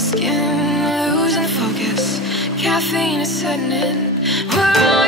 skin, losing focus. Caffeine is setting in. We're on.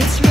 It's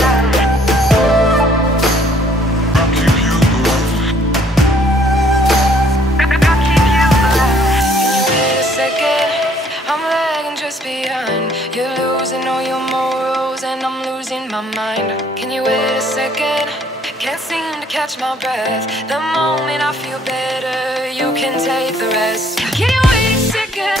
behind. You're losing all your morals, and I'm losing my mind. Can you wait a second? Can't seem to catch my breath. The moment I feel better, you can take the rest. Can you wait a second?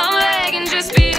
I'm lagging just behind.